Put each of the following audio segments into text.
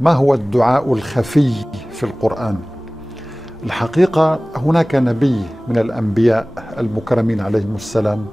ما هو الدعاء الخفي في القرآن؟ الحقيقة هناك نبي من الأنبياء المكرمين عليهم السلام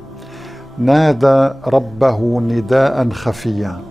نادى ربه نداء خفيا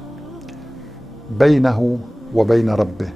بينه وبين ربه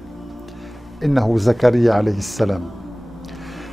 إنه زكريا عليه السلام.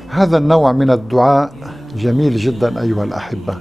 هذا النوع من الدعاء جميل جدا أيها الأحبة.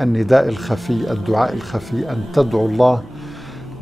النداء الخفي الدعاء الخفي أن تدعو الله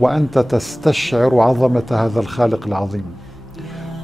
وأنت تستشعر عظمة هذا الخالق العظيم.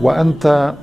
وأنت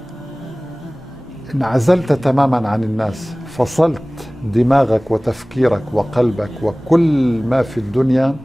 انعزلت تماما عن الناس فصلت دماغك وتفكيرك وقلبك وكل ما في الدنيا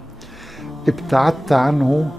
ابتعدت عنه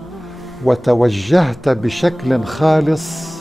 وتوجهت بشكل خالص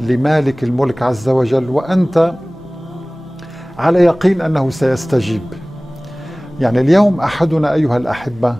لمالك الملك عز وجل. وأنت على يقين أنه سيستجيب. يعني اليوم أحدنا أيها الأحبة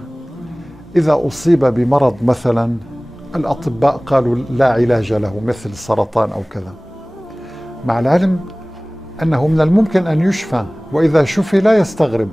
إذا أصيب بمرض مثلا الأطباء قالوا لا علاج له مثل السرطان أو كذا. مع العلم أنه من الممكن أن يشفى وإذا شفي لا يستغرب.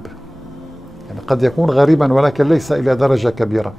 يعني قد يكون غريبا ولكن ليس إلى درجة كبيرة.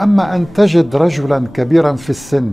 أما أن تجد رجلا كبيرا في السن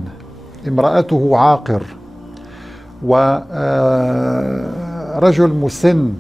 امرأته عاقر ورجل آه، مسن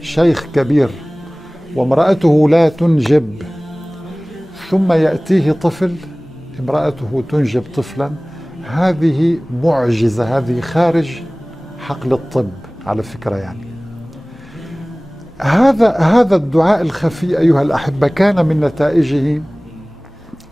شيخ كبير وامرأته لا تنجب ثم يأتيه طفل امرأته تنجب طفلا. هذه معجزة هذه خارج حقل الطب على فكرة يعني. هذا هذا الدعاء الخفي أيها الأحبة كان من نتائجه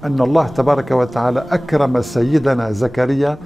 أن الله تبارك وتعالى أكرم سيدنا زكريا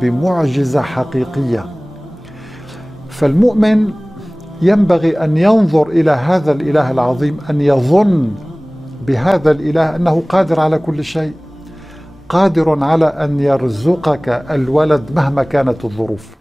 بمعجزة حقيقية. فالمؤمن ينبغي أن ينظر إلى هذا الإله العظيم أن يظن بهذا الإله أنه قادر على كل شيء قادر على أن يرزقك الولد مهما كانت الظروف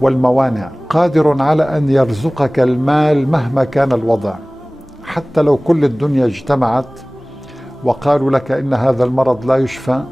والموانع قادر على أن يرزقك المال مهما كان الوضع. حتى لو كل الدنيا اجتمعت وقالوا لك إن هذا المرض لا يشفى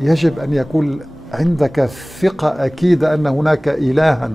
يجب أن يكون عندك ثقة اكيده أن هناك إلها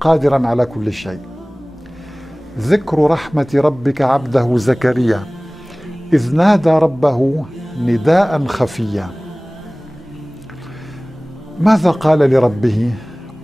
قادرا على كل شيء. ذكر رحمة ربك عبده زكريا. إذ نادى ربه نداء خفيا. ماذا قال لربه؟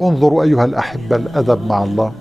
انظروا أيها الأحبة الأدب مع الله.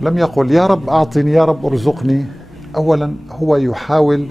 لم يقل يا رب أعطني يا رب أرزقني. اولا هو يحاول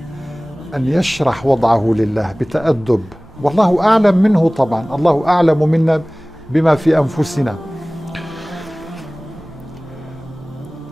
أن يشرح وضعه لله بتأدب. والله أعلم منه طبعا الله أعلم منا بما في أنفسنا.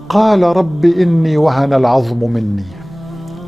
قال رب إني وهن العظم مني.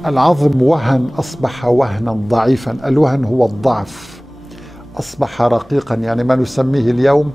العظم وهن أصبح وهنا ضعيفا. الوهن هو الضعف. أصبح رقيقا يعني ما نسميه اليوم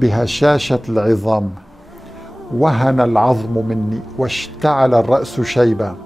بهشاشة العظام. وهن العظم مني واشتعل الرأس شيبا.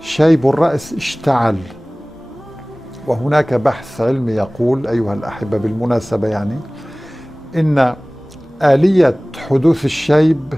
شيب الرأس اشتعل. وهناك بحث علمي يقول أيها الأحبة بالمناسبة يعني إن آلية حدوث الشيب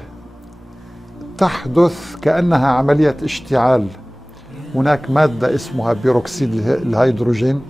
تحدث كأنها عملية اشتعال. هناك مادة اسمها بيروكسيد الهيدروجين.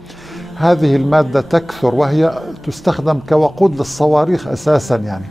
هذه المادة تكثر وهي تستخدم كوقود للصواريخ أساسا يعني.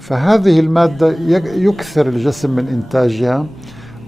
فهذه المادة يكثر الجسم من إنتاجها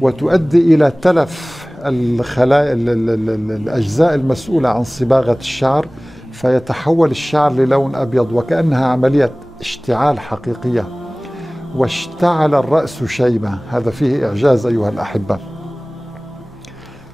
وتؤدي إلى تلف الخلايا الأجزاء المسؤولة عن صباغة الشعر فيتحول الشعر للون أبيض وكأنها عملية اشتعال حقيقية. واشتعل الرأس شيبة. هذا فيه إعجاز أيها الأحبة.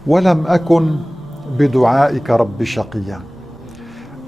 ولم أكن بدعائك رب شقيا.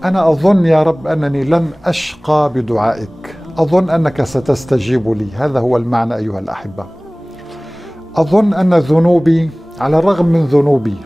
أنا أظن يا رب أنني لن أشقى بدعائك. أظن أنك ستستجيب لي. هذا هو المعنى أيها الأحبة. أظن أن ذنوبي على الرغم من ذنوبي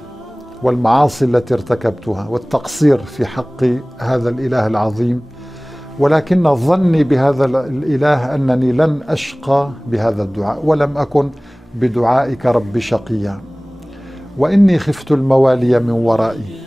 والمعاصي التي ارتكبتها والتقصير في حق هذا الإله العظيم ولكن ظني بهذا الإله أنني لن أشقى بهذا الدعاء ولم أكن بدعائك رب شقيا. وإني خفت الموالي من ورائي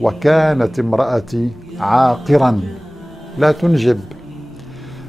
وكانت امرأتي عاقرا لا تنجب.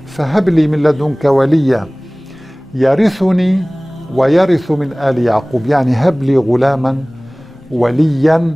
فهب لي من لدنك وليا يرثني ويرث من آل يعقوب. يعني هب لي غلاما وليا.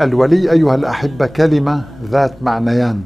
الولي أيها الأحبة كلمة ذات معنيان.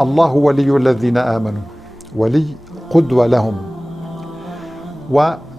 الله ولي الذين آمنوا ولي قدوة لهم.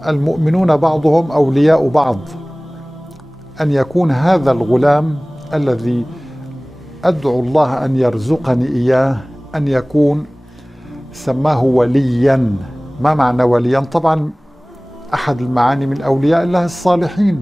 والمؤمنون بعضهم أولياء بعض أن يكون هذا الغلام الذي أدعو الله أن يرزقني إياه أن يكون سماه وليا. ما معنى وليا؟ طبعا أحد المعاني من اولياء الله الصالحين.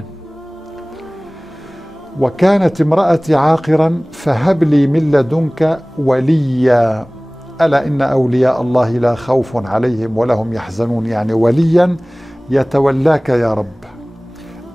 وكانت امرأتي عاقرا فهب لي من لدنك وليا. ألا إن أولياء الله لا خوف عليهم ولا هم يحزنون يعني وليا يتولاك يا رب.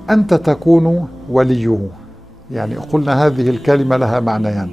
أنت تكون وليه. يعني قلنا هذه الكلمة لها معنيان.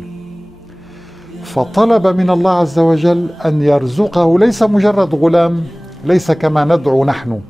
فطلب من الله عز وجل أن يرزقه. ليس مجرد غلام ليس كما ندعو نحن.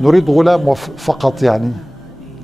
نريد غلام فقط يعني.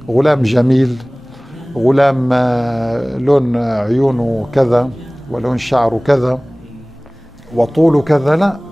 غلام جميل غلام آه، لون عيونه كذا ولون شعره كذا وطوله كذا لا.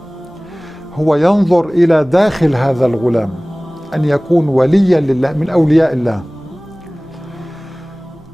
هو ينظر إلى داخل هذا الغلام أن يكون وليا لله من أولياء الله.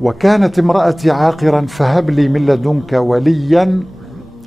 وكانت امرأتي عاقرا فهب لي من لدنك وليا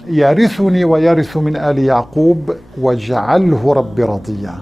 يرثني ويرث من آل يعقوب واجعله ربي رضيا.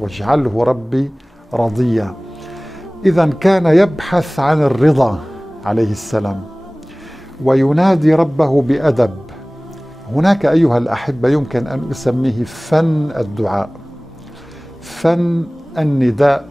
واجعله ربي رضيا. إذا كان يبحث عن الرضا عليه السلام وينادي ربه بأدب. هناك أيها الأحبة يمكن أن أسميه فن الدعاء. فن النداء.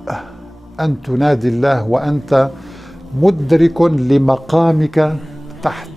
أن تنادي الله وأنت مدرك لمقامك تحت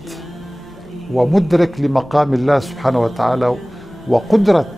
ومدرك لمقام الله سبحانه وتعالى وقدرة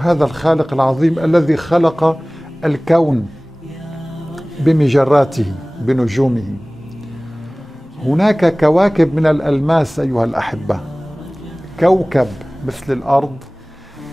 هذا الخالق العظيم الذي خلق الكون بمجراته بنجومه. هناك كواكب من الألماس أيها الأحبة. كوكب مثل الأرض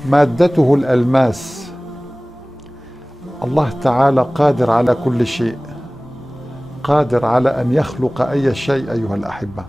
مادته الألماس. الله تعالى قادر على كل شيء قادر على أن يخلق أي شيء أيها الأحبة.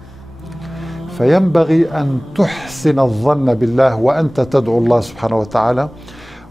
فينبغي أن تحسن الظن بالله وأنت تدعو الله سبحانه وتعالى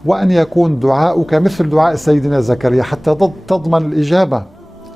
وأن يكون دعاؤك مثل دعاء سيدنا زكريا حتى تضمن الإجابة.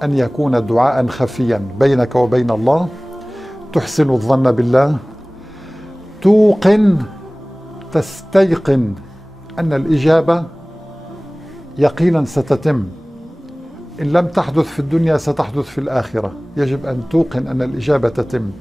أن يكون دعاء خفيا بينك وبين الله. تحسن الظن بالله. توقن تستيقن أن الإجابة يقينا ستتم. إن لم تحدث في الدنيا ستحدث في الآخرة. يجب أن توقن أن الإجابة تتم.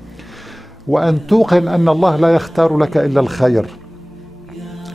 وأن توقن أن الله لا يختار لك إلا الخير.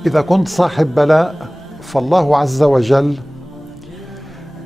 إذا كنت صاحب بلاء فالله عز وجل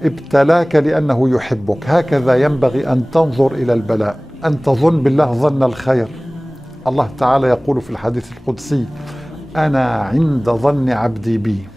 ابتلاك لأنه يحبك. هكذا ينبغي أن تنظر إلى البلاء. أن تظن بالله ظن الخير. الله تعالى يقول في الحديث القدسي أنا عند ظن عبدي بي.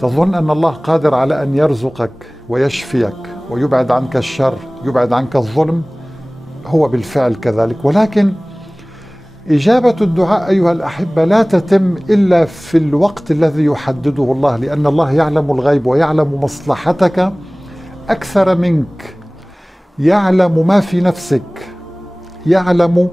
تظن أن الله قادر على أن يرزقك ويشفيك ويبعد عنك الشر يبعد عنك الظلم هو بالفعل كذلك. ولكن إجابة الدعاء أيها الأحبة لا تتم إلا في الوقت الذي يحدده الله لأن الله يعلم الغيب ويعلم مصلحتك أكثر منك. يعلم ما في نفسك. يعلم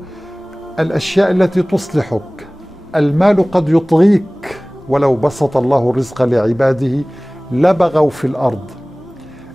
الأشياء التي تصلحك. المال قد يطغيك. ولو بسط الله الرزق لعباده لبغوا في الأرض.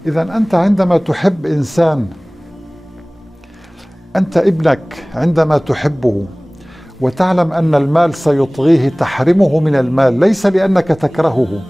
إذا أنت عندما تحب إنسان أنت ابنك عندما تحبه وتعلم أن المال سيطغيه تحرمه من المال ليس لأنك تكرهه.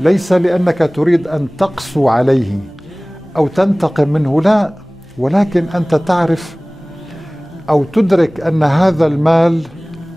ليس لأنك تريد أن تقسو عليه أو تنتقم منه لا. ولكن أنت تعرف أو تدرك أن هذا المال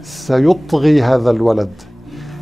سيطغي هذا الولد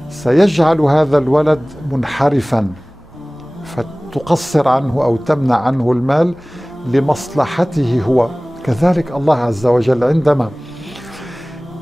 سيجعل هذا الولد منحرفا فتقصر عنه أو تمنع عنه المال لمصلحته هو. كذلك الله عز وجل عندما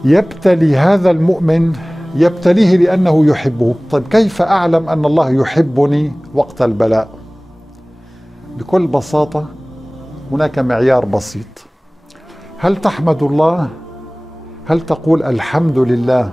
يبتلي هذا المؤمن يبتليه لأنه يحبه. طيب كيف أعلم أن الله يحبني وقت البلاء؟ بكل بساطة هناك معيار بسيط. هل تحمد الله؟ هل تقول الحمد لله؟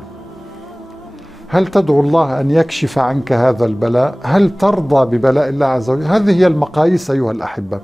هل تدعو الله أن يكشف عنك هذا البلاء؟ هل ترضى ببلاء الله عز وجل؟ هذه هي المقاييس أيها الأحبة.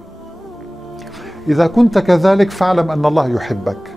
إذا كنت كذلك فاعلم أن الله يحبك.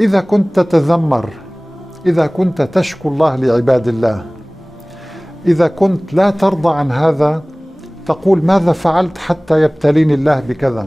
إذا كنت تتذمر إذا كنت تشكو الله لعباد الله إذا كنت لا ترضى عن هذا تقول ماذا فعلت حتى يبتليني الله بكذا؟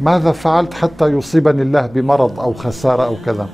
ماذا فعلت حتى يصيبني الله بمرض أو خسارة أو كذا؟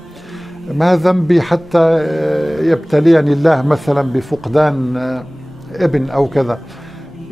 ما ذنبي حتى يبتليني الله مثلا بفقدان ابن أو كذا؟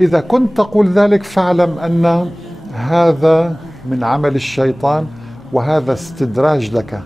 إذا كنت تقول ذلك فاعلم أن هذا من عمل الشيطان وهذا استدراج لك.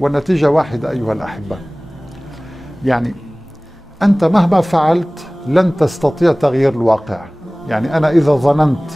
والنتيجة واحدة أيها الأحبة. يعني أنت مهما فعلت لن تستطيع تغيير الواقع. يعني أنا إذا ظننت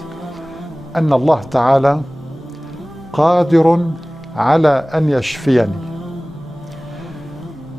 أن الله تعالى قادر على أن يشفيني.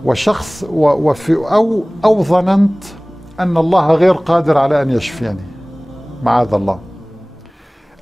وشخص وفي أو أو ظننت أن الله غير قادر على أن يشفيني. معاذ الله.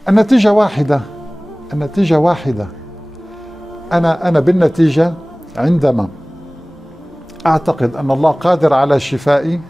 النتيجة واحدة. النتيجة واحدة. أنا أنا بالنتيجة عندما أعتقد أن الله قادر على شفائي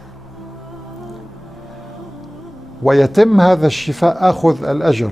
ويتم هذا الشفاء آخذ الأجر.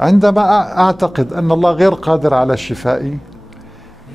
عندما أعتقد أن الله غير قادر على شفائي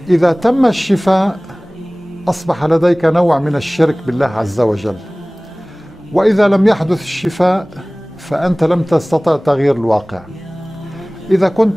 إذا تم الشفاء أصبح لديك نوع من الشرك بالله عز وجل. وإذا لم يحدث الشفاء فأنت لم تستطع تغيير الواقع. إذا كنت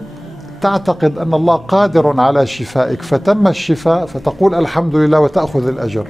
تعتقد أن الله قادر على شفائك فتم الشفاء فتقول الحمد لله وتأخذ الأجر.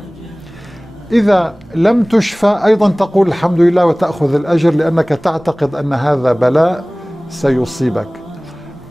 إذا لم تشفى أيضا تقول الحمد لله وتأخذ الأجر لأنك تعتقد أن هذا بلاء سيصيبك.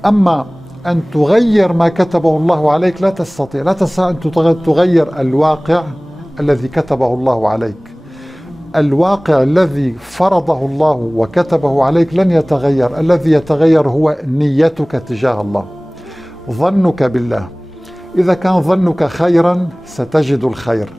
أما أن تغير ما كتبه الله عليك لا تستطيع لا تستطيع أن تغير الواقع الذي كتبه الله عليك. الواقع الذي فرضه الله وكتبه عليك لن يتغير الذي يتغير هو نيتك تجاه الله. ظنك بالله. إذا كان ظنك خيرا ستجد الخير.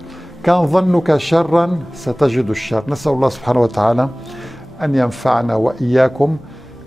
كان ظنك شرا ستجد الشر. نسأل الله سبحانه وتعالى أن ينفعنا وإياكم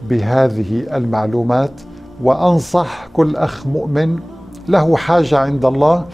بهذه المعلومات وأنصح كل أخ مؤمن له حاجة عند الله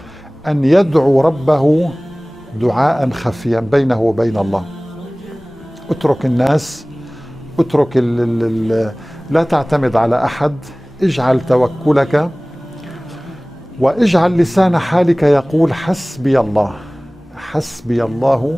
أن يدعو ربه دعاء خفيا بينه وبين الله. اترك الناس اترك ال ال ال لا تعتمد على أحد اجعل توكلك وإجعل لسان حالك يقول حسبي الله. حسبي الله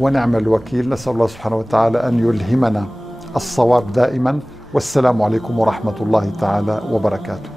ونعم الوكيل. نسأل الله سبحانه وتعالى أن يلهمنا. الصواب دائما والسلام عليكم ورحمة الله تعالى وبركاته.